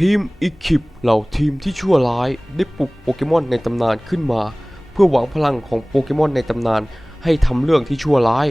ทีมอีคิปเหล่าทีมที่ชั่วร้ายได้ปลุกโปเกมอนในตำนานขึ้นมา เพื่อหวังพลังของโปเกมอนในตำนานให้ทำเรื่องที่ชั่วร้าย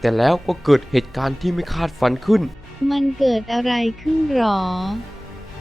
แต่แล้วก็เกิดเหตุการณ์ที่ไม่คาดฝันขึ้น มันเกิดอะไรขึ้นหรอ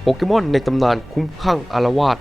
โปเกมอนในตำนานคุ้มข้างอารวาส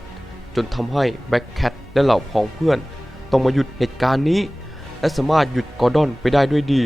จนทำให้แบ็คแคทและเหล่าพ้องเพื่อน ต้องมาหยุดเหตุการณ์นี้ และสามารถหยุดกอร์ดอนไปได้ด้วยดี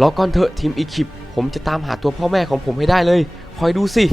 รอก่อนเถอะทีมอีคิปผมจะตามหาตัวพ่อแม่ของผมให้ได้เลย คอยดูสิ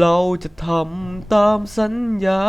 เราจะทำตามสัญญา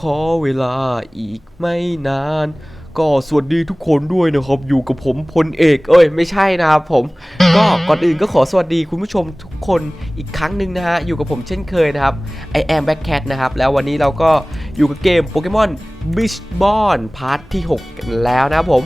ขอเวลาอีกไม่นาน ก็สวัสดีทุกคนด้วยนะครับ อยู่กับผมพลเอก เอ้ย ไม่ใช่นะครับผม ก็ก่อนอื่นก็ขอสวัสดีคุณผู้ชมทุกคนอีกครั้งหนึ่งนะฮะ อยู่กับผมเช่นเคยนะครับ I am Black Cat นะครับ แล้ววันนี้เราก็อยู่กับเกมโปเกมอน Beach Ball พาร์ทที่ 6 กันแล้วนะครับผม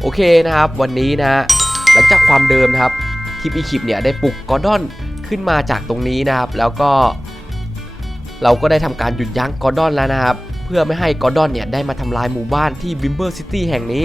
โอเคนะครับ วันนี้นะหลังจากความเดิมนะครับทีมอีคลิปเนี่ยได้ปลุกกอร์ดอน ขึ้นมาจากตรงนี้นะครับ แล้วก็ เราก็ได้ทำการหยุดยั้งกอร์ดอนแล้วนะครับ เพื่อไม่ให้กอร์ดอนเนี่ยได้มาทำลายหมู่บ้านที่บิมเบอร์ซิตี้แห่งนี้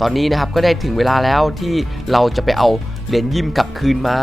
ตอนนี้นะครับก็ได้ถึงเวลาแล้วที่เราจะไปเอาเหรียญยิมกลับคืนมา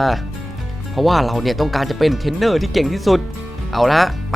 เพราะว่าเราเนี่ยต้องการจะเป็นเทรนเนอร์ที่เก่งที่สุด เอาละไป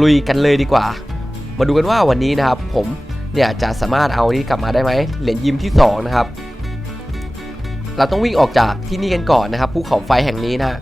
ลุยกันเลยดีกว่า มาดูกันว่าวันนี้นะครับ ผมเนี่ยจะสามารถเอานี้กลับมาได้ไหมเหรียญยิมที่สองนะครับ เราต้องวิ่งออกจากที่นี่กันก่อนนะครับภูเขาไฟแห่งนี้นะ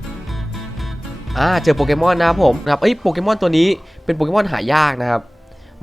อ่าเจอโปเกมอนนะครับผมนะครับเอ้ยโปเกมอนตัวนี้เป็นโปเกมอนหายากนะครับ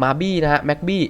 มาบี้นะฮะแม็กบี้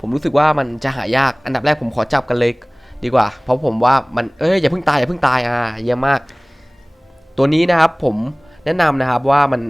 ผมรู้สึกว่ามันจะหายากอันดับแรกผมขอจับกันเลยดีกว่า เพราะผมว่ามันเอ้ยอย่าเพิ่งตายอย่าเพิ่งตายอ่าเยี่ยมมาก ตัวนี้นะครับผมแนะนำนะครับว่ามัน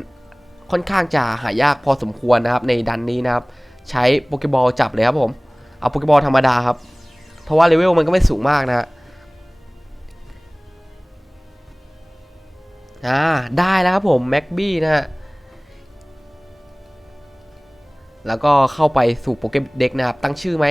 ค่อนข้างจะหายากพอสมควรนะครับ ในดันนี้นะครับ ใช้โปเกบอลจับเลยครับผม เอาโปเกบอลธรรมดาครับ เพราะว่าเลเวลมันก็ไม่สูงมากนะฮะ อ่าได้แล้วครับผมแม็กบี้นะฮะแล้วก็เข้าไปสู่โปเกมเด็กนะครับ ตั้งชื่อไหม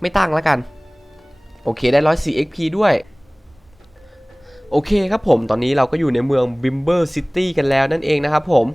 ไม่ตั้งแล้วกัน โอเคได้ 104 XP ด้วย โอเคครับผมตอนนี้เราก็อยู่ในเมืองบิมเบอร์ซิตี้กันแล้วนั่นเองนะครับผม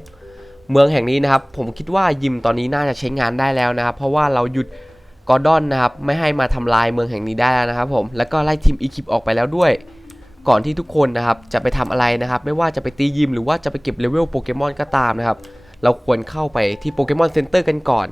เมืองแห่งนี้นะครับ ผมคิดว่ายิมตอนนี้น่าจะใช้งานได้แล้วนะครับ เพราะว่าเราหยุดกอร์ดอนนะครับ ไม่ให้มาทำลายเมืองแห่งนี้ได้แล้วนะครับผม แล้วก็ไล่ทีมอีคิปออกไปแล้วด้วย ก่อนที่ทุกคนนะครับจะไปทำอะไรนะครับ ไม่ว่าจะไปตียิมหรือว่าจะไปเก็บเลเวลโปเกมอนก็ตามนะครับ เราควรเข้าไปที่โปเกมอนเซ็นเตอร์กันก่อน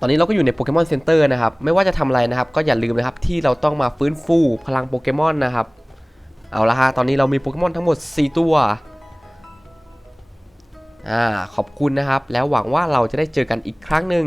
ตอนนี้เราก็อยู่ในโปเกมอนเซ็นเตอร์นะครับ ไม่ว่าจะทำอะไรนะครับ ก็อย่าลืมนะครับที่เราต้องมาฟื้นฟูพลังโปเกมอนนะครับ เอาละฮะตอนนี้เรามีโปเกมอนทั้งหมด 4 ตัวอ่าขอบคุณนะครับ แล้วหวังว่าเราจะได้เจอกันอีกครั้งหนึ่ง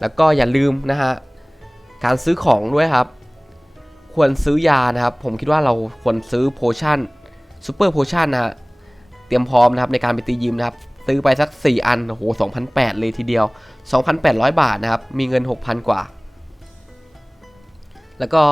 แล้วก็อย่าลืมนะฮะการซื้อของด้วยครับ ควรซื้อยานะครับ ผมคิดว่าเราควรซื้อโพชั่นซูเปอร์โพชั่นนะฮะเตรียมพร้อมนะครับในการไปตียิมนะครับ ซื้อไปสัก 4 อัน โอ้โห2,800เลยทีเดียว 2,800 บาทนะครับ มีเงิน 6,000 กว่า แล้วก็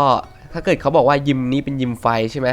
ถ้าเกิดเขาบอกว่ายิมนี้เป็นยิมไฟใช่ไหม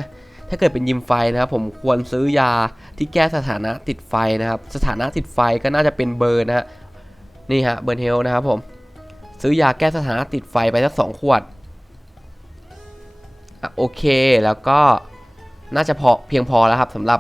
ถ้าเกิดเป็นยิมไฟนะครับ ผมควรซื้อยาที่แก้สถานะติดไฟนะครับ สถานะติดไฟก็น่าจะเป็นเบอร์นะฮะนี่ฮะเบอร์เฮลนะครับผมซื้อยาแก้สถานะติดไฟไปสักสองขวด โอเคแล้วก็น่าจะพอเพียงพอแล้วครับสำหรับ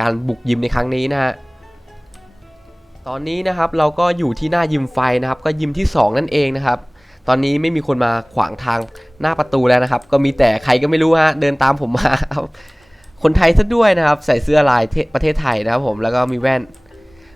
การบุกยิมในครั้งนี้นะฮะตอนนี้นะครับเราก็อยู่ที่หน้ายิมไฟนะครับ ก็ยิมที่ 2 นั่นเองนะครับ ตอนนี้ไม่มีคนมาขวางทางหน้าประตูแล้วนะครับ ก็มีแต่ใครก็ไม่รู้ฮะเดินตามผมมาครับคนไทยซะด้วยนะครับ ใส่เสื้อลายประเทศไทยนะครับผมแล้วก็มีแว่น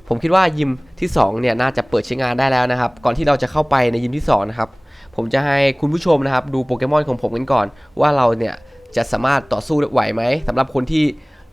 ผมคิดว่ายิมที่2เนี่ยน่าจะเปิดใช้งานได้แล้วนะครับ ก่อนที่เราจะเข้าไปในยิมที่2นะครับ ผมจะให้คุณผู้ชมนะครับ ดูโปเกมอนของผมกันก่อน ว่าเราเนี่ยจะสามารถต่อสู้ไหวไหมสำหรับคนที่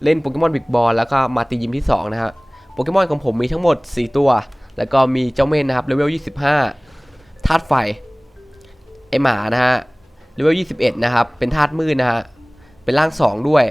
เล่นโปเกมอนบิ๊กบอลแล้วก็มาตียิมที่2นะครับโปเกมอนของผมมีทั้งหมด 4 ตัว แล้วก็มีเจ้าเม่นนะครับเลเวล25ธาตุไฟไอหมานะฮะเลเวล21 นะครับ เป็นธาตุมืดนะฮะเป็นร่าง 2 ด้วย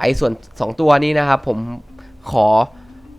ไอส่วน 2 ตัวนี้นะครับ ผมขอ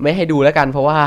ไม่ให้ดูแล้วกันเพราะว่า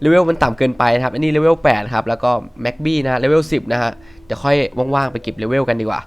เลเวลมันต่ำเกินไปนะครับ อันนี้เลเวล8ครับ แล้วก็แม็กบี้นะเลเวล10 นะฮะ ดี๋ยวค่อยว่างๆไปเก็บเลเวลกันดีกว่า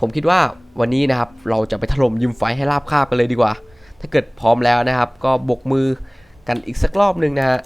ผมคิดว่าวันนี้นะครับเราจะไปถล่มยิมไฟให้ราบคาบกันเลยดีกว่า ถ้าเกิดพร้อมแล้วนะครับ ก็บกมือกันอีกสักรอบหนึ่งนะฮะ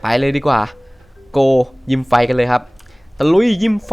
ไปเลยดีกว่า โกยิมไฟกันเลยครับตะลุยยิมไฟ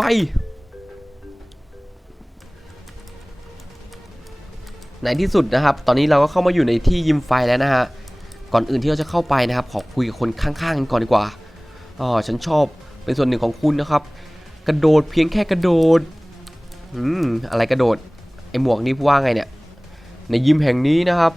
ในที่สุดนะครับ ตอนนี้เราก็เข้ามาอยู่ในที่ยิมไฟแล้วนะฮะก่อนอื่นที่เราจะเข้าไปนะครับ ขอคุยกับคนข้างๆกันก่อนดีกว่า อ๋อฉันชอบเป็นส่วนหนึ่งของคุณนะครับ กระโดดเพียงแค่กระโดดอืมอะไรกระโดดไอหมวกนี่ว่าไงเนี่ย ในยิมแห่งนี้นะครับ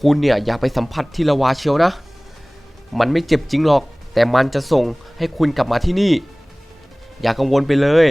คุณเนี่ยอย่าไปสัมผัสที่ละวาเชียวนะ มันไม่เจ็บจริงหรอก แต่มันจะส่งให้คุณกลับมาที่นี่ อย่ากังวลไปเลย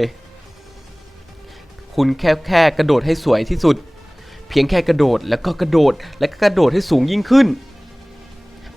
คุณแค่แค่กระโดดให้สวยที่สุด เพียงแค่กระโดดแล้วก็กระโดดแล้วก็กระโดดให้สูงยิ่งขึ้น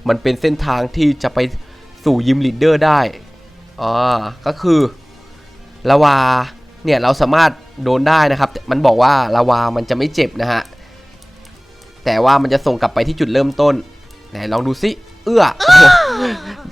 มันเป็นเส้นทางที่จะไป สู่ยิมลีดเดอร์ได้อ่าก็คือลาวาเนี่ยเราสามารถโดนได้นะครับแต่มันบอกว่าลาวามันจะไม่เจ็บนะฮะ แต่ว่ามันจะส่งกลับไปที่จุดเริ่มต้นไหนลองดูสิเอื้อโอ้โห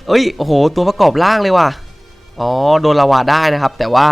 เอ้ยโอ้โห ตัวประกอบร่างเลยว่ะ อ๋อโดนลาวาได้นะครับ แต่ว่า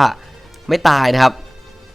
ไม่ตายนะครับ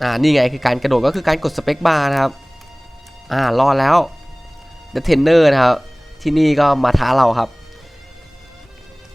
อ่านี่ไงคือการกระโดดก็คือการกดสเปคบาร์นะครับ อ่ารอดแล้ว The Trainer นะครับ ที่นี่ก็มาท้าเราครับ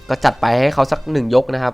ก็จัดไปให้เขาสักหนึ่งยกนะครับ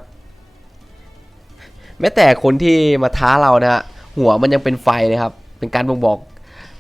แม้แต่คนที่มาท้าเรานะฮะหัวมันยังเป็นไฟเลยครับ เป็นการบ่งบอก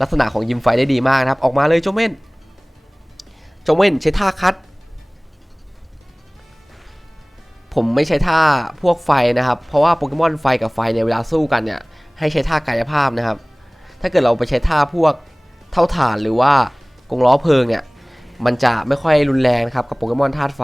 ลักษณะของยิมไฟได้ดีมากนะครับ ออกมาเลยโจเมนโจเมนใช้ท่าคัด ผมไม่ใช้ท่าพวกไฟนะครับ เพราะว่าโปเกมอนไฟกับไฟเนี่ยเวลาสู้กันเนี่ยให้ใช้ท่ากายภาพนะครับ ถ้าเกิดเราไปใช้ท่าพวกเท่าฐานหรือว่ากงล้อเพลิงเนี่ย มันจะไม่ค่อยรุนแรงนะครับกับโปเกมอนธาตุไฟ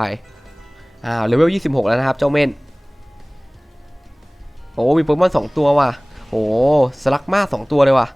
อ้าวเลเวล26 แล้วนะครับ เจ้าเม่น โอ้มีโปเกมอน2ตัวว่ะโอ้สลักมาก2ตัวเลยว่ะ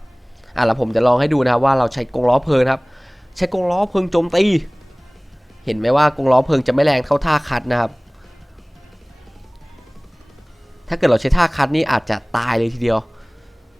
อะแล้วผมจะลองให้ดูนะครับว่าเราใช้กงล้อเพลิงนครับ ใช้กงล้อเพลิงโจมตี เห็นไหมว่ากงล้อเพลิงจะไม่แรงเท่าท่าคัดนะครับ ถ้าเกิดเราใช้ท่าคัดนี่อาจจะตายเลยทีเดียว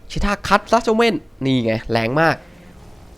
ใช้ท่าคัดซะเจ้าเม่นนี่ไง แรงมาก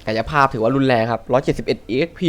กายภาพถือว่ารุนแรงครับ 171 EXP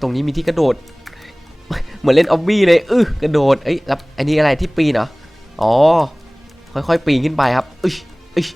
ตรงนี้มีที่กระโดด เหมือนเล่นออบบี้เลยอื้อกระโดดเอ้ยแล้วอันนี้อะไรที่ปีนเหรออ๋อค่อยๆปีนขึ้นไปครับอึชอึช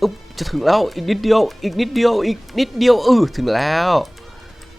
อึ๊บจะถึงแล้วอีกนิดเดียว อีกนิดเดียวอีกนิดเดียวเออถึงแล้ว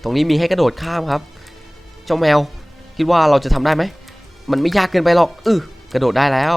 ตรงนี้มีให้กระโดดข้ามครับ เจ้าแมวคิดว่าเราจะทำได้ไหมมันไม่ยากเกินไปหรอกอื้อกระโดดได้แล้ว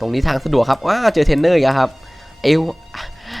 ตรงนี้ทางสะดวกครับว้าเจอเทรนเนอร์อีกครับไอ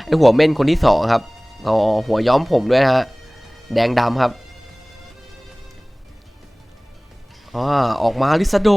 ไอหัวเม่นคนที่สองครับอ๋อหัวย้อมผมด้วยนะฮะแดงดำครับ อ่าออกมาลิซาโด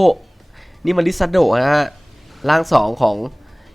นี่มันลิซาโดนะฮะร่างสองของ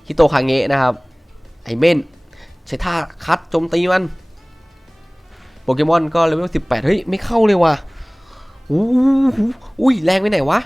ฮิโตคาเงะนะครับ ไอเม่นใช้ท่าคัดโจมตีมัน โปเกมอนก็เลเวล18 เฮ้ย ไม่เข้าเลยว่ะอู้หูอุ้ยแรงไปไหนวะ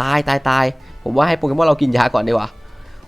ตายตายตาย ผมว่าให้โปเกมอนเรากินยาก่อนดีกว่า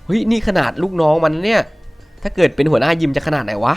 เฮ้ย นี่ขนาดลูกน้องมันเนี่ย ถ้าเกิดเป็นหัวหน้ายิมจะขนาดไหนวะ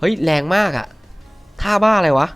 เฮ้ย แรงมากอะท่าบ้าอะไรวะ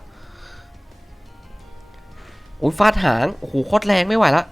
โอ้ยฟาดหาง โอ้โหโคตรแรงไม่ไหวละ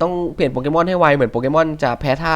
ต้องเปลี่ยนโปเกมอนให้ไว เหมือนโปเกมอนจะแพ้ท่า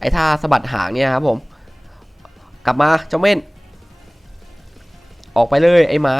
ไอ้ท่าสะบัดหางเนี่ยครับผม กลับมาเจ้าเม่น ออกไปเลยไอ้หมา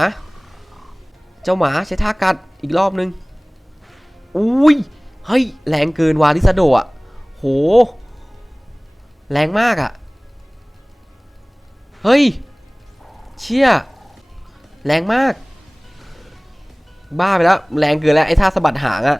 เจ้าหมาใช้ท่ากัดอีกรอบนึง อุ้ย เฮ้ย แรงเกินวาริซาโดะโห แรงมากอะเฮ้ย เชี่ย แรงมาก บ้าไปแล้ว แรงเกินแล้ว ไอ้ท่าสะบัดหางอะ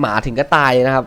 หมาถึงก็ตายนะครับ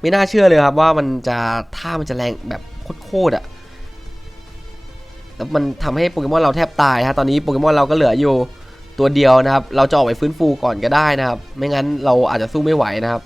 ไม่น่าเชื่อเลยครับว่ามันจะท่ามันจะแรงแบบโคตรๆอะแล้วมันทำให้โปเกมอนเราแทบตายฮะตอนนี้โปเกมอนเราก็เหลืออยู่ตัวเดียวนะครับ เราจะออกไปฟื้นฟูก่อนก็ได้นะครับ ไม่งั้นเราอาจจะสู้ไม่ไหวนะครับ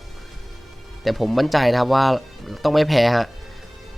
แต่ผมมั่นใจนะครับว่าต้องไม่แพ้ฮะ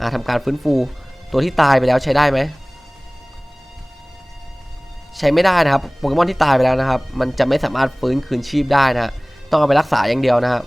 อ่าทำการฟื้นฟูตัวที่ตายไปแล้วใช้ได้ไหม ใช้ไม่ได้นะครับโปเกมอนที่ตายไปแล้วนะครับ มันจะไม่สามารถฟื้นคืนชีพได้นะฮะต้องเอาไปรักษาอย่างเดียวนะครับ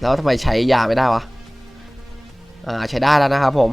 แล้วทำไมใช้ยาไม่ได้วะอ่าใช้ได้แล้วนะครับผม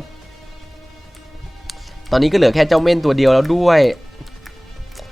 ตอนนี้ก็เหลือแค่เจ้าเม่นตัวเดียวแล้วด้วย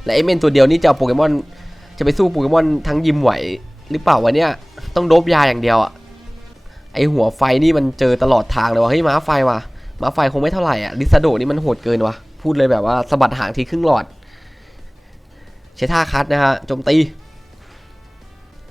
และไอ้เม่นตัวเดียวนี่จะเอาโปเกมอนจะไปสู้โปเกมอนทั้งยิมไหวหรือเปล่าวะเนี่ยต้องโดบยาอย่างเดียวอะไอหัวไฟนี่มันเจอตลอดทางเลยว่ะเฮ้ยม้าไฟว่ะ มาไฟคงไม่เท่าไหร่อะลิซาโดนี่มันโหดเกินว่ะพูดเลยแบบว่าสะบัดหางทีครึ่งหลอด ใช้ท่าคัดนะฮะโจมตี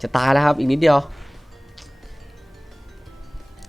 จะตายแล้วครับ อีกนิดเดียว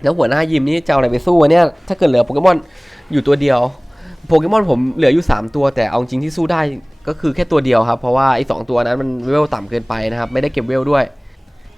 แล้วหัวหน้ายิมนี่จะเอาอะไรไปสู้วะเนี่ย ถ้าเกิดเหลือโปเกมอนอยู่ตัวเดียวโปเกมอนผมเหลืออยู่ 3 ตัวแต่เอาจริงที่สู้ได้ก็คือแค่ตัวเดียวครับ เพราะว่าไอ้สองตัวนั้นมันเวลต่ำเกินไปนะครับ ไม่ได้เก็บเวลด้วย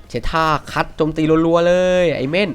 เชท่าคัดโจมตีรัวๆเลยไอ้เม่น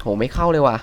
โหไม่เข้าเลยว่ะ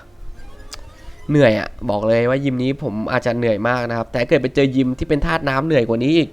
เหนื่อยอะ่ะบอกเลยว่ายิมนี้ผมอาจจะเหนื่อยมากนะครับ แต่เกิดไปเจอยิมที่เป็นธาตุน้ำเหนื่อยกว่านี้อีก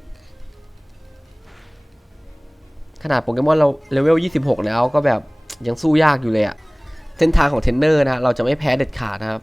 ขนาดโปเกมอนเราเลเวล 26 แล้วก็แบบยังสู้ยากอยู่เลยอะเส้นทางของเทรนเนอร์นะเราจะไม่แพ้เด็ดขาดนะครับ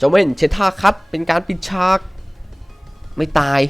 จาเม่นเชท่าคัดเป็นการปิดฉาก ไม่ตาย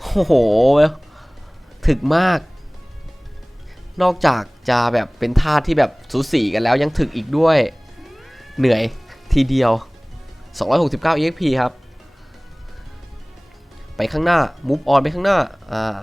โอ้โห ถึกมาก นอกจากจะแบบเป็นท่าที่แบบสูสีกันแล้วยังถึกอีกด้วย เหนื่อยทีเดียว 269 EXP ครับ ไปข้างหน้า move on ไปข้างหน้า อ่า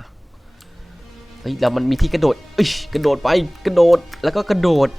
เฮ้ยแล้วมันมีที่กระโดดเอ้ยกระโดดไป กระโดด แล้วก็กระโดด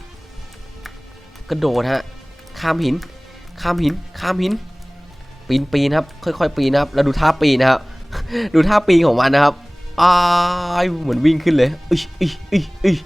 กระโดดฮะ ข้ามหิน ข้ามหิน ข้ามหิน ปีนปีนครับ ค่อยๆ ปีนนะครับ แล้วดูท่าปีนนะครับ ดูท่าปีนของมันนะครับอ้ายเหมือนวิ่งขึ้นเลยอุ้ยอุ้ยอุ้ยอุ้ย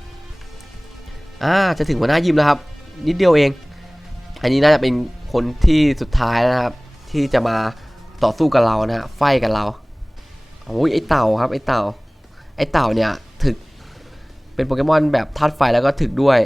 อ่า จะถึงหัวหน้ายิมแล้วครับ นิดเดียวเอง อันนี้น่าจะเป็น คนที่สุดท้ายนะครับ ที่จะมาต่อสู้กับเรานะฮะไฟกับเราโอ้ยไอเต่าครับไอเต่า ไอเต่าเนี่ยถึกเป็นโปเกมอนแบบธาตุไฟแล้วก็ถึกด้วย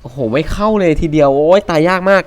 โอ้โหไม่เข้าเลยทีเดียวโอ้ยตายยากมาก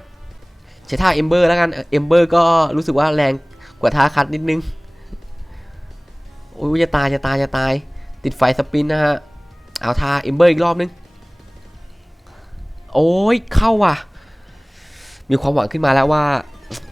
ใช้ท่าเอมเบอร์แล้วกันเอมเบอร์ก็รู้สึกว่าแรงกว่าท่าคัดนิดนึงโอ้ยจะตายจะตายจะตาย ติดไฟสปินนะฮะเอาท่าเอมเบอร์อีกรอบนึง โอ้ยเข้าว่ะ มีความหวังขึ้นมาแล้วว่า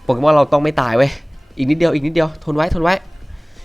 โปเกมอนเราต้องไม่ตายเว้ยอีกนิดเดียวอีกนิดเดียวทนไว้ทนไว้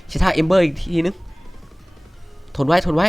ใช้ท่าเอมเบอร์อีกทีนึงทนไว้ทนไว้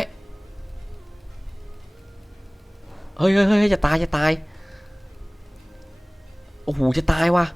เฮ้ยเฮ้ยเฮ้ยจะตายจะตายโอ้โหจะตายว่ะ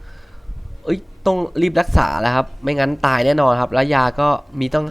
เอ้ยต้องรีบรักษาแล้วครับ ไม่งั้นตายแน่นอนครับ แล้วยาก็มีต้อง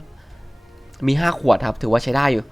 มีห้าขวดครับ ถือว่าใช้ได้อยู่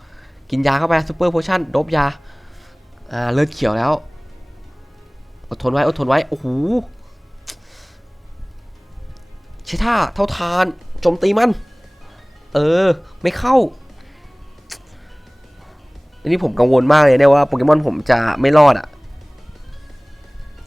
กินยาเข้าไปซูเปอร์โพชั่นดบยาอ่าเลือดเขียวแล้ว อดทนไว้อดทนไว้ โอ้โหใช้ท่าเท่าทานโจมตีมัน เออ ไม่เข้าอันนี้ผมกังวลมากเลยเนี่ยว่าโปเกมอนผมจะไม่รอดอะ่ะ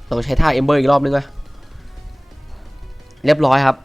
ต้องใช้ท่าเอมเบอร์อีกรอบนึงอะเรียบร้อยครับ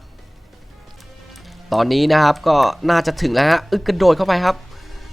ตอนนี้นะครับก็น่าจะถึงแล้วฮะอึกกระโดดเข้าไปครับ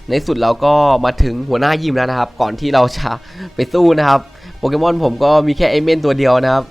ในสุดเราก็มาถึงหัวหน้ายิมแล้วนะครับ ก่อนที่เราจะไปสู้นะครับ โปเกมอนผมก็มีแค่ไอเมนตัวเดียวนะครับ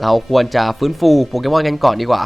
เราควรจะฟื้นฟูโปเกมอนกันก่อนดีกว่า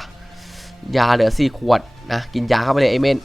ยาเหลือ 4 ขวดนะ กินยาเข้าไปเลยไอเมน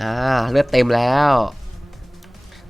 อ่าเลือดเต็มแล้ว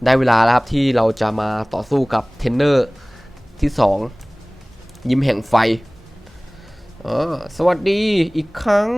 ได้เวลาแล้วครับที่เราจะมาต่อสู้กับเทรนเนอร์ที่ 2 ยิมแห่งไฟอ่าสวัสดีอีกครั้ง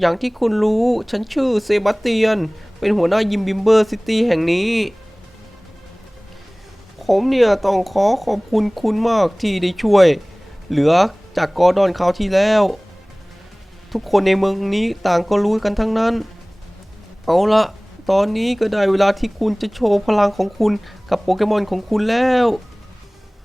อย่างที่คุณรู้ ฉันชื่อเซบาสเตียน เป็นหัวหน้ายิมบิมเบอร์ซิตี้แห่งนี้ ผมเนี่ยต้องขอขอบคุณคุณมากที่ได้ช่วย เหลือจากกอร์ดอนคราวที่แล้ว ทุกคนในเมืองนี้ต่างก็รู้กันทั้งนั้น เอาละตอนนี้ก็ได้เวลาที่คุณจะโชว์พลังของคุณกับโปเกมอนของคุณแล้ว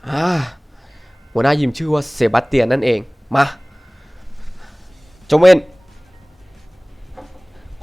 อ่าหัวหน้ายิมชื่อว่าเซบาสเตียนนั่นเอง มาเจาเมน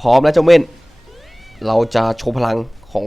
พร้อมแล้วเจาเมนเราจะโชว์พลังของ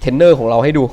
เทรนเนอร์ของเราให้ดู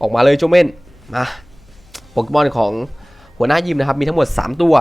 ออกมาเลยโจเมนมาโปเกมอนของหัวหน้ายิมนะครับ มีทั้งหมด 3 ตัว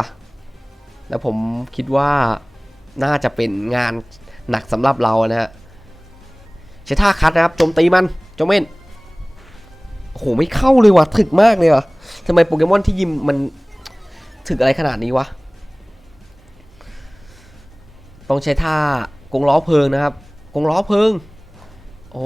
แล้วผมคิดว่าน่าจะเป็นงานหนักสำหรับเรานะฮะใช้ท่าคัดนะครับโจมตีมันโจเมนโอ้โหไม่เข้าเลยว่ะถึกมากเลยว่ะทำไมโปเกมอนที่ยิมมันถึกอะไรขนาดนี้วะต้องใช้ท่ากงล้อเพลิงนะครับกงล้อเพลิง โอ้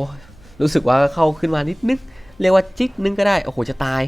รู้สึกว่าเข้าขึ้นมานิดนึง เรียกว่าจิกนึงก็ได้ โอ้โห จะตาย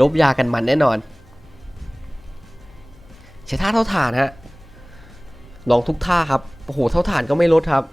ดบยากันมันแน่นอน ใช้ท่าเท่าฐานฮะ ลองทุกท่าครับ โอ้โห เท่าฐานก็ไม่ลดครับ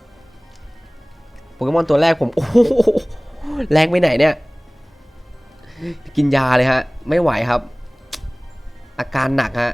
โปเกมอนตัวแรกผม โอ้โห แรงไปไหนเนี่ย กินยาเลยฮะ ไม่ไหวครับ อาการหนักฮะ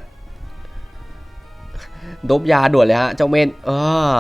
ดบยาด่วนเลยฮะ เจ้าเมนเออ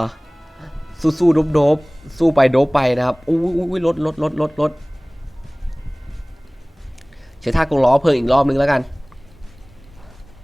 สู้สู้ๆดบๆ สู้ไปโดบไปนะครับ อุ้ยอุ้ยลดลดลดลดลด ช้ท่ากงล้อเพิ่มอีกรอบนึงแล้วกัน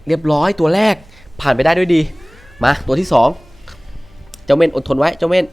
เรียบร้อยตัวแรกผ่านไปได้ด้วยดี มาตัวที่สองเจ้าเม่นอดทนไว้เจ้าเม่น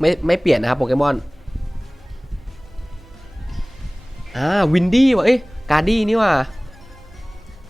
ไม่ไม่เปลี่ยนนะครับโปเกมอนอ่าวินดี้วะเอ้ยการดี้นี่ว่ะ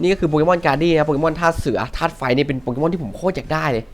นี่ก็คือโปเกมอนการ์ดี้นะโปเกมอนธาตุเสือธาตุไฟนี่เป็นโปเกมอนที่ผมโคตรอยากได้เลย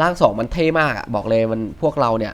ร่างสองมันเท่มากอะบอกเลยมันพวกเราเนี่ย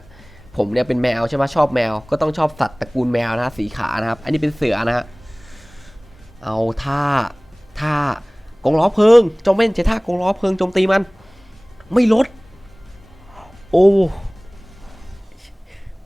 ผมเนี่ยเป็นแมวใช่ไหมชอบแมว ก็ต้องชอบสัตว์ตระกูลแมวนะฮะสีขานะครับ อันนี้เป็นเสือนะฮะเอาท่าท่ากงล้อเพลิงจอมเม่นใช้ท่ากงล้อเพลิงโจมตีมัน ไม่ลด โอ้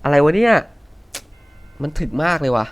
อะไรวะเนี่ย มันถึกมากเลยว่ะ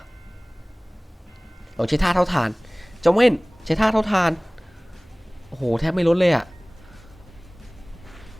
ลองใช้ท่าเท่าฐานจอมเม่นใช้ท่าเท่าฐานโอ้โหแทบไม่ลดเลยอะ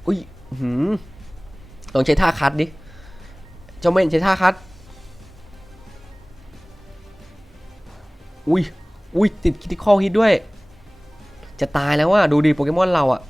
อุ้ยหืมลองใช้ท่าคัดดิ เจ้าเม่นใช้ท่าคัด อุ้ย อุ้ยติดคิติคอลฮิตด้วย จะตายแล้วว่ะดูดิโปเกมอนเราอะ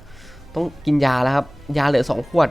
ต้องกินยาแล้วครับ ยาเหลือสองขวด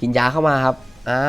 กินยาเข้ามาครับ อ่า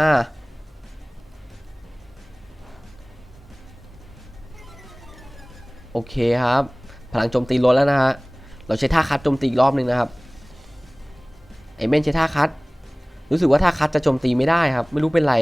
โอเคครับ พลังโจมตีลดแล้วนะฮะ เราใช้ท่าคัดโจมตีอีกรอบหนึ่งนะครับ ไอเมนใช้ท่าคัด รู้สึกว่าท่าคัดจะโจมตีไม่ได้ครับ ไม่รู้เป็นไร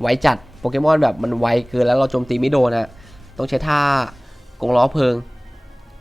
ไวจัดโปเกมอนแบบมันไวเกินแล้วเราโจมตีไม่โดนนะต้องใช้ท่ากงล้อเพลิง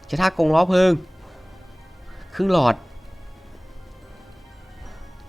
ใช้ท่ากงล้อเพลิง ครึ่งหลอด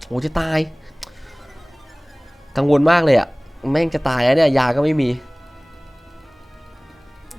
โอ้จะตาย กังวลมากเลยอะแม่งจะตายแล้วเนี่ย ยาก็ไม่มี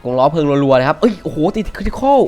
กงล้อเพลิงรัวๆเลยครับ เอ้ย โอ้โห ติดคริติคอล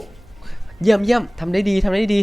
เยี่ยมเยี่ยมทำได้ดีทำได้ดี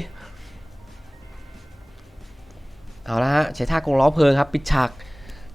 เอาละฮะใช้ท่ากงล้อเพลิงครับ ปิดฉาก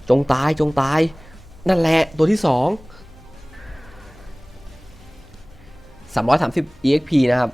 จงตายจงตาย นั่นแหละตัวที่สอง330 exp นะครับ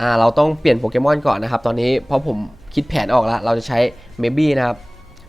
อ่าเราต้องเปลี่ยนโปเกมอนก่อนนะครับ ตอนนี้เพราะผมคิดแผนออกแล้ว เราจะใช้เมบี้นะครับ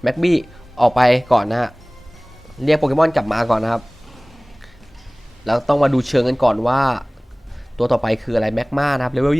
แม็กบี้ออกไปก่อนนะฮะเรียกโปเกมอนกลับมาก่อนนะครับ แล้วต้องมาดูเชิงกันก่อนว่า ตัวต่อไปคืออะไรแม็กมานะครับเลเวล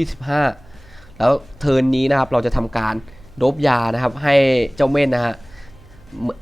25 แล้วเทิร์นนี้นะครับเราจะทำการ โดบยานะครับ ให้เจ้าเม่นนะฮะ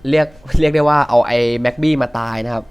เรียกเรียกได้ว่าเอาไอ้แม็กบี้มาตายนะครับ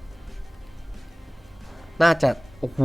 น่าจะโอ้โห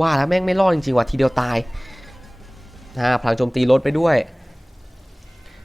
ว่าแล้วแม่งไม่รอดจริงๆว่ะทีเดียวตายนะฮะพลังโจมตีลดไปด้วย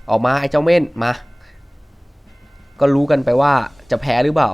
ออกมาไอ้เจ้าเม่นมา ก็รู้กันไปว่าจะแพ้หรือเปล่า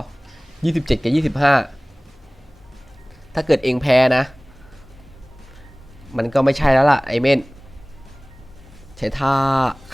27 กับ 25 ถ้าเกิดเองแพ้นะ มันก็ไม่ใช่แล้วล่ะไอ้เม่น ใช้ท่า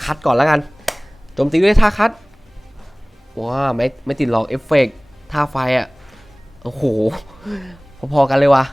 คัดก่อนแล้วกัน โจมตีด้วยท่าคัด ว้าไม่ไม่ติดหรอกเอฟเฟกต์ท่าไฟอะ่ะ โอ้โห พอๆกันเลยวะ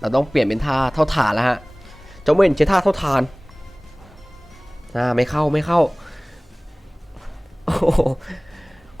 เราต้องเปลี่ยนเป็นท่าเท่าฐานแล้วฮะเจ้าเมนใช้ท่าเท่าฐานอ่าไม่เข้าไม่เข้าโอ้โห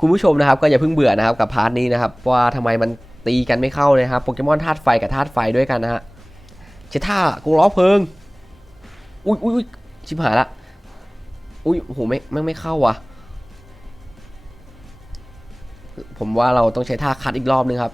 คุณผู้ชมนะครับ ก็อย่าเพิ่งเบื่อนะครับกับพาร์ทนี้นะครับ ว่าทำไมมันตีกันไม่เข้าเลยครับโปเกมอนธาตุไฟกับธาตุไฟด้วยกันนะฮะใช้ท่ากงล้อเพลิง อุ้ยอุ้ยอุ๊ย ชิบหายละ อุ้ยโหไม่ไม่ไม่เข้าว่ะ ผมว่าเราต้องใช้ท่าคัดอีกรอบนึงครับ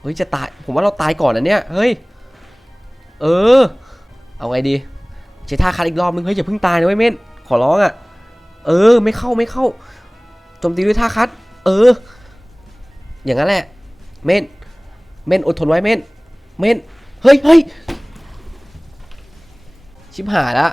เฮ้ยจะตาย ผมว่าเราตายก่อนนะเนี่ย เฮ้ย เออ เอาไงดี ใช้ท่าคัดอีกรอบนึง เฮ้ยอย่าเพิ่งตายนะเว้ยเม่น ขอร้องอะ่ะ เออ ไม่เข้าไม่เข้า โจมตีด้วยท่าคัด เออ อย่างนั้นแหละ เม่น เม่นอดทนไว้เม่น เม่น เฮ้ยเฮ้ย ชิบหายละ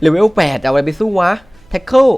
เลเวลแปดเอาอะไรไปสู้วะ แท็กเกิล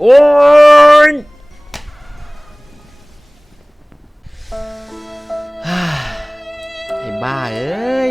โอ้ยไอ้บ้าเอ้ย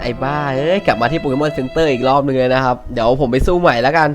ไอ้บ้าเอ้ย กลับมาที่โปเกมอนเซ็นเตอร์อีกรอบหนึงเลยนะครับ เดี๋ยวผมไปสู้ใหม่แล้วกัน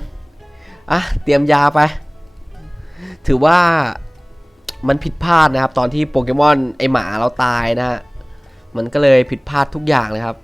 อะ เตรียมยาไป ถือว่า มันผิดพลาดนะครับ ตอนที่โปเกมอนไอหมาเราตายนะฮะมันก็เลยผิดพลาดทุกอย่างเลยครับ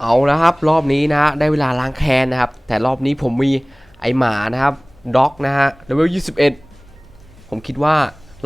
เอาละครับ รอบนี้นะฮะได้เวลาล้างแค้นนะครับ แต่รอบนี้ผมมีไอหมานะครับด็อกนะฮะเลเวล21 ผมคิดว่า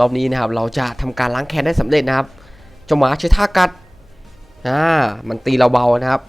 รอบนี้นะครับ เราจะทำการล้างแค้นได้สำเร็จนะครับเจ้าหมาใช้ท่ากัดอ่ามันตีเราเบานะครับ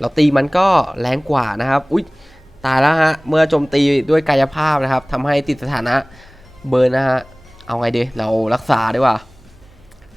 เราตีมันก็แรงกว่านะครับ อุ๊ยตายแล้วฮะ เมื่อโจมตีด้วยกายภาพนะครับทำให้ติดสถานะเบิร์นนะฮะ เอาไงดี เรารักษาดีกว่า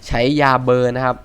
ใช้ยาเบิร์นะครับ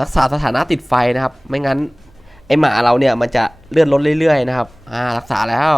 รักษาสถานะติดไฟนะครับ ไม่งั้น ไอหมาเราเนี่ยมันจะเลื่อนลดเรื่อยๆนะครับ อ่า รักษาแล้ว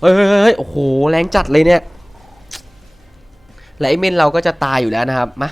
เฮ้ยโอ้โห แรงจัดเลยเนี่ย และไอเมนเราก็จะตายอยู่แล้วนะครับ มา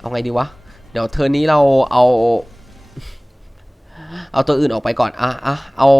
เอาไงดีวะ เดี๋ยวเทอร์นี้เราเอา เอาตัวอื่นออกไปก่อน อะอะเอา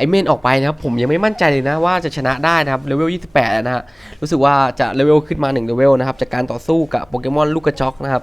ไอเมนออกไปนะครับผมยังไม่มั่นใจเลยนะว่าจะชนะได้นะครับเลเวล 28แล้วนะฮะรู้สึกว่าจะเลเวลขึ้นมา1เลเวลนะครับจากการต่อสู้กับโปเกมอนลูกกระจอกนะครับ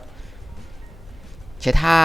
ใช้ท่า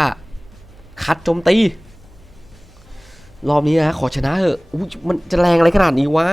คัดโจมตี รอบนี้นะขอชนะเถอะมันจะแรงอะไรขนาดนี้วะ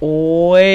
โอ้ย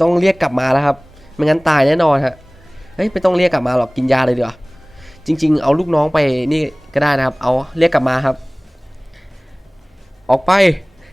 ต้องเรียกกลับมาแล้วครับ ไม่งั้นตายแน่นอนฮะเฮ้ยไม่ต้องเรียกกลับมาหรอกกินยาเลยเดีกว่าจริง ๆ เอาลูกน้องไปนี่ก็ได้นะครับ เอาเรียกกลับมาครับ ออกไป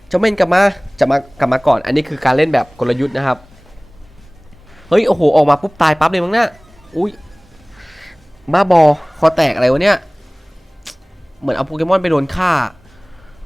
เจ้าเม่นกลับมาจะมากลับมาก่อน อันนี้คือการเล่นแบบกลยุทธ์นะครับ เฮ้ย โอ้โห ออกมาปุ๊บตายปั๊บเลยมั้งเนะอุ้ยบ้าบอ คอแตกอะไรวะเนี่ย เหมือนเอาโปเกมอนไปโดนฆ่า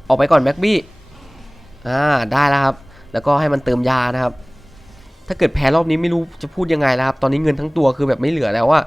ออกไปก่อนแม็กบี้ อ่า ได้แล้วครับ แล้วก็ให้มันเติมยานะครับ ถ้าเกิดแพ้รอบนี้ไม่รู้จะพูดยังไงแล้วครับ ตอนนี้เงินทั้งตัวคือแบบไม่เหลือแล้วว่า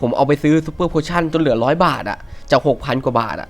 ผมเอาไปซื้อซูเปอร์โพชั่นจนเหลือร้อยบาทอะจากหกพันกว่าบาทอะ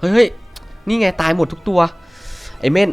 เฮ้ยนี่ไงตายหมดทุกตัว ไอ้เม่น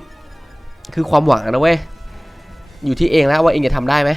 คือความหวังนะเว้ย อยู่ที่เองแล้วว่าเองจะทำได้ไหม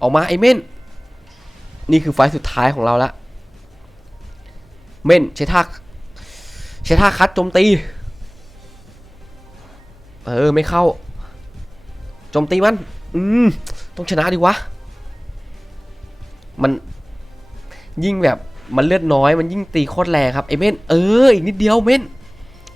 ออกมาไอ้เม่น นี่คือไฟสุดท้ายของเราละ เม่นใช้ท่าใช้ท่าคัดโจมตี เออไม่เข้า โจมตีมัน อืม ต้องชนะดิวะ มันยิ่งแบบมันเลือดน้อยมันยิ่งตีโคตรแรงครับไอ้เม่น เอออีกนิดเดียวเม่น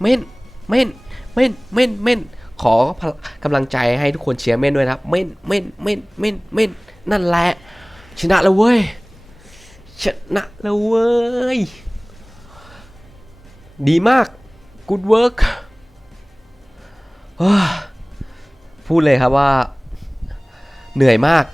เม่น เม่น เม่น เม่น เม่น ขอกำลังใจให้ทุกคนเชียร์เม่นด้วยนะครับเม่น เม่น เม่น เม่น เม่น นั่นแหละ ชนะแล้วเว้ย ชนะแล้วเว้ย ดีมาก good work พูดเลยครับว่า เหนื่อยมาก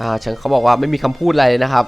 อ่าฉันเขาบอกว่าไม่มีคำพูดอะไรเลยนะครับ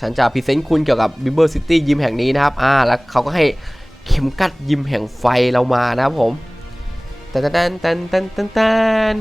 ฉันจะพรีเซนต์คุณเกี่ยวกับ b i b b e r City ยิมแห่งนี้นะครับอ่าแล้วเขาก็ให้เข็มกัดยิมแห่งไฟเรามานะครับผมตันตันตันตันตันตัน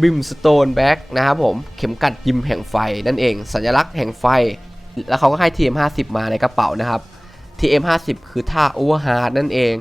บิมสโตนแบ็กนะครับผมเข็มกัดยิมแห่งไฟนั่นเอง สัญลักษณ์แห่งไฟ แล้วเขาก็ให้ TM50 มาในกระเป๋านะครับ TM50 คือท่า Overhard นั่นเอง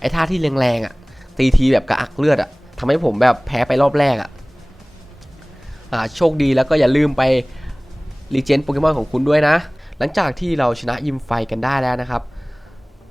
ไอ้ท่าที่แรงๆอะ ตีทีแบบกระอักเลือดอะทำให้ผมแบบแพ้ไปรอบแรกอะอ่าโชคดีแล้วก็อย่าลืมไป รีเจนโปเกมอนของคุณด้วยนะ หลังจากที่เราชนะยิมไฟกันได้แล้วนะครับ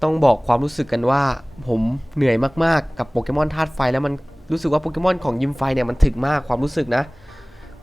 ต้องบอกความรู้สึกกันว่าผมเหนื่อยมากๆกับโปเกมอนธาตุไฟแล้วมันรู้สึกว่าโปเกมอนของยิมไฟเนี่ยมันถึกมากความรู้สึกนะ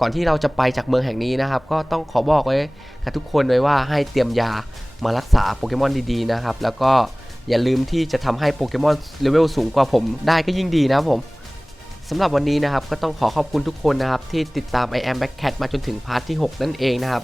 ก่อนที่เราจะไปจากเมืองแห่งนี้นะครับ ก็ต้องขอบอกไว้กับทุกคนไว้ว่าให้เตรียมยามารักษาโปเกมอนดีๆนะครับ แล้วก็อย่าลืมที่จะทำให้โปเกมอนเลเวลสูงกว่าผมได้ก็ยิ่งดีนะครับผม สำหรับวันนี้นะครับก็ต้องขอขอบคุณทุกคนนะครับที่ติดตาม I am Back Cat มาจนถึงพาร์ทที่ 6 นั่นเองนะครับ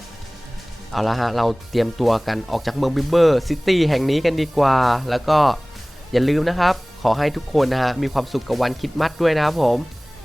เอาละฮะเราเตรียมตัวกันออกจากเมืองบิเบอร์ซิตี้แห่งนี้กันดีกว่า แล้วก็อย่าลืมนะครับ ขอให้ทุกคนนะฮะมีความสุขกับวันคิดมัดด้วยนะครับผม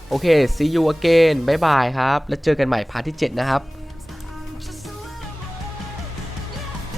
โอเค see you again บ๊ายบายครับ แล้วเจอกันใหม่พาร์ทที่ 7 นะครับ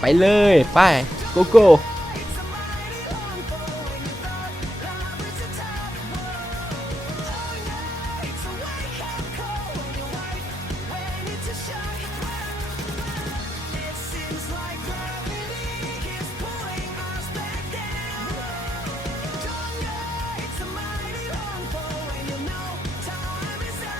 ไปเลย ไป go go